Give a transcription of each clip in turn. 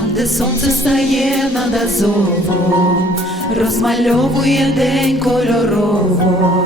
Там, де сонце стає над Азовом, розмальовує день кольорово,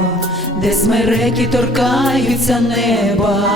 де смереки торкаються неба,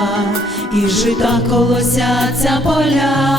і жита колосяться поля,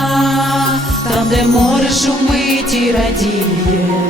там, де море шумить і радіє,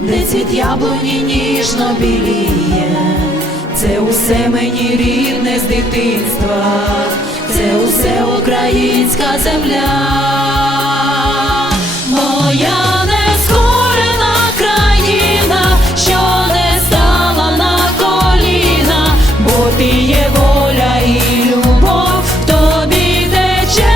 де цвіт яблуні ніжно біліє, це усе мені рідне з дитинства, це усе українська земля.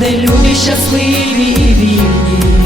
Де люди щасливі і вільні,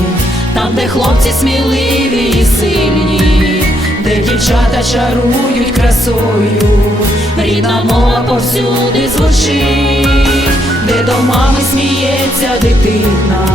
там, де хлопці сміливі і сильні, де дівчата чарують красою, рідна мова повсюди звучить, де до мами сміється дитина,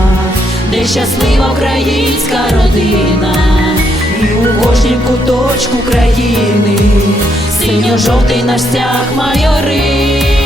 де щаслива українська родина, і у кожній куточку країни синьо-жовтий наш стяг майорить.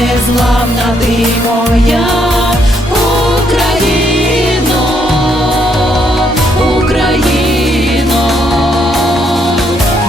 Незламна ти моя. Україно, Україно,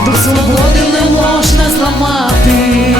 дух свободи не можна зламати,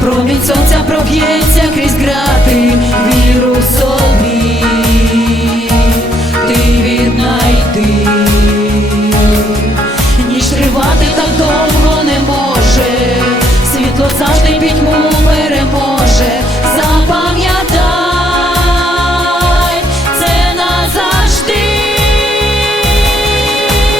промінь сонця проб'ється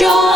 your